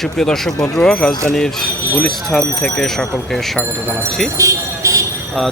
সুপ্রিয় দর্শক বন্ধুরা রাজধানীর গুলিস্তান থেকে সকলকে স্বাগত জানাচ্ছি।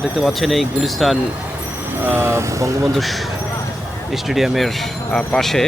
দেখতে পাচ্ছেন এই গুলিস্তান আহ, বঙ্গবন্ধু স্টেডিয়ামের পাশে।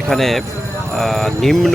এখানে নিম্ন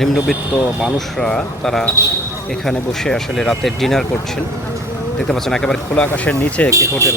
নিম্নবিত্ত মানুষরা তারা এখানে বসে আসলে রাতের ডিনার করছেন। দেখতে পাচ্ছেন একেবারে খোলা আকাশের নিচে একটি হোটেল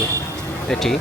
এটি।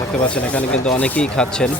দেখতে পাচ্ছেন এখানে কিন্তু অনেকেই খাচ্ছেন।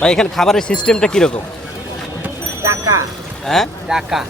ভাই এখানে খাবারের সিস্টেমটা কীরকম? টাকা। হ্যাঁ? টাকা।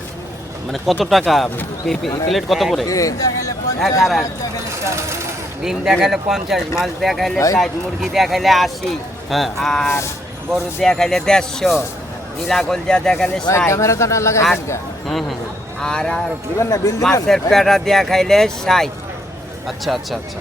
মানে কত টাকা? প্লেট কত করে? ডিম দেখাইলে পঞ্চাশ মাছ দেখাইলে ষাট মুরগি দেখাইলে আশি। হ্যাঁ। আর গরু দেখাইলে দেড়শো। গিলা গলজা দেখাইলে। আর আর মাছের পেটা দেখাইলে ষাট। আচ্ছা আচ্ছা আচ্ছা।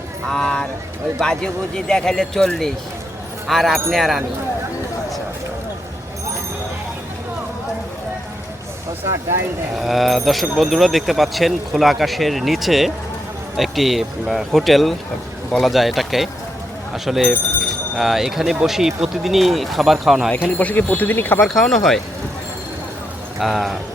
আর ওই বাজে বুজি দেখাইলে চল্লিশ। আর আপনি আর আমি। আচ্ছা। দর্শক বন্ধুরা দেখতে পাচ্ছেন খোলা আকাশের নিচে একটি হোটেল বলা যায় এটাকে। আসলে এখানে বসেই প্রতিদিনই খাবার খাওয়ানো হয়। এখানে বসে কি প্রতিদিনই খাবার খাওয়ানো হয়?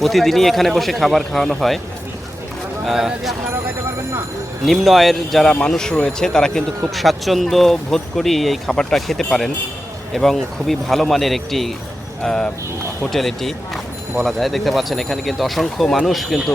প্রতিদিনই এখানে বসে খাবার খাওয়ানো হয়। নিম্ন আয়ের যারা মানুষ রয়েছে, তারা কিন্তু খুব স্বাচ্ছন্দ্য বোধ করেই এই খাবারটা খেতে পারেন এবং খুবই ভালো মানের একটি হোটেল এটি বলা যায়। দেখতে পাচ্ছেন এখানে কিন্তু অসংখ্য মানুষ কিন্তু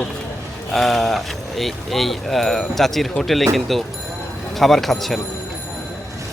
এই এই চাচির হোটেলে কিন্তু খাবার খাচ্ছেন।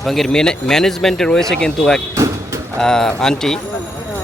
এবং এর ম্যানেজমেন্টে রয়েছে কিন্তু এক আন্টি।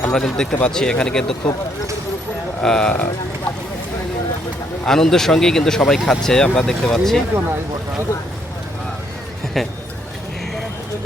আমরা কিন্তু দেখতে পাচ্ছি এখানে কিন্তু খুব আনন্দের সঙ্গেই কিন্তু সবাই খাচ্ছে আমরা দেখতে পাচ্ছি।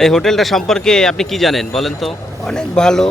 এই হোটেলটা সম্পর্কে আপনি কি জানেন বলেন তো? অনেক ভালো।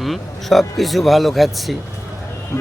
হুম? সব কিছু ভালো খাচ্ছি।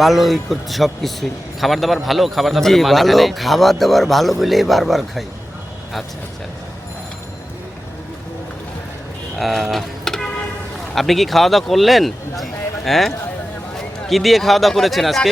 ভালোই করছি সব কিছুই খাবার দাবার ভালো খাবার দাবার ভালো। খাবার দাবার ভালো বলেই বারবার খাই। আচ্ছা আচ্ছা আচ্ছা। আপনি কি খাওয়া দাওয়া করলেন হ্যাঁ? কি দিয়ে খাওয়া দাওয়া করেছেন আজকে?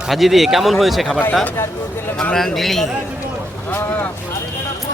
ভাজি। দিয়ে। কেমন হয়েছে খাবারটা?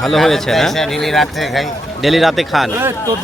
ভালো হয়েছে না? ডেলি রাতে খান?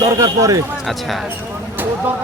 দরকার আচ্ছা।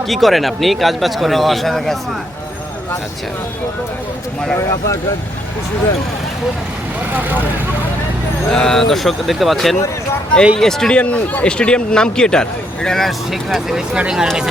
কি করেন আপনি? কাজ বাজ করেন আচ্ছা। দর্শক দেখতে পাচ্ছেন এই স্টেডিয়াম স্টেডিয়াম নাম কি এটার?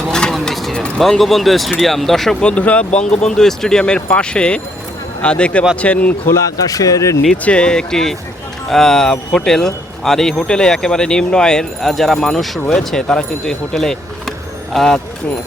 বঙ্গবন্ধু স্টেডিয়াম। বঙ্গবন্ধু স্টেডিয়াম। দর্শক বন্ধুরা বঙ্গবন্ধু স্টেডিয়ামের পাশে আহ, দেখতে পাচ্ছেন খোলা আকাশের নিচে একটি আহ, হোটেল। আর এই হোটেলে একেবারে নিম্ন আয়ের যারা মানুষ রয়েছে তারা কিন্তু এই হোটেলে আহ,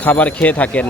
খাবার খেয়ে থাকেন।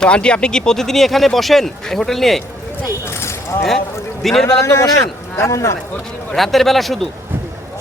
তো আন্টি আপনি কি প্রতিদিনই এখানে বসেন এই হোটেল নিয়ে? হ্যাঁ? দিনের বেলা তো বসেন। রাতের বেলা শুধু?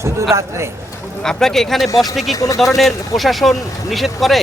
শুধু রাত্রে। আপনাকে এখানে বসতে কি কোনো ধরনের প্রশাসন নিষেধ করে?